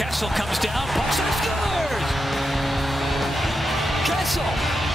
Kessel comes down, pumps and scores! Kessel,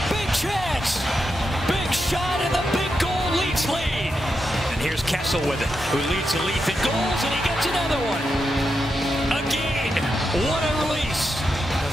big chance! Big shot and the big goal leads lead. And here's Kessel with it, who leads the Leaf in goals, and he gets another one. Again, what a release.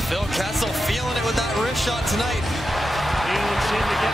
Phil Kessel feeling it with that wrist shot tonight. Fields in together again.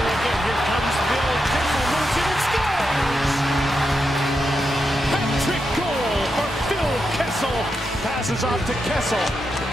Passes off to Kessel.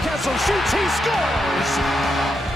Kessel shoots, he scores!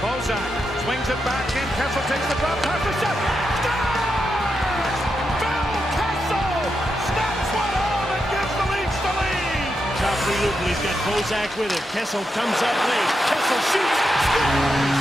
Bozak swings it back in. Kessel takes the drop pass, the shot. Scores! Phil Kessel snaps one home and gives the Leafs the lead. Joffrey Lupul, he's got Bozak with it. Kessel comes up late. Kessel shoots, scores!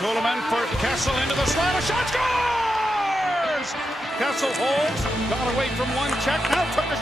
Kulemin for Kessel into the slot. A shot scores! Kessel holds, got away from one check, now took the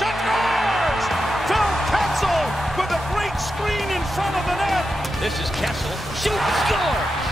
front of the net. This is Kessel, shoots, scores!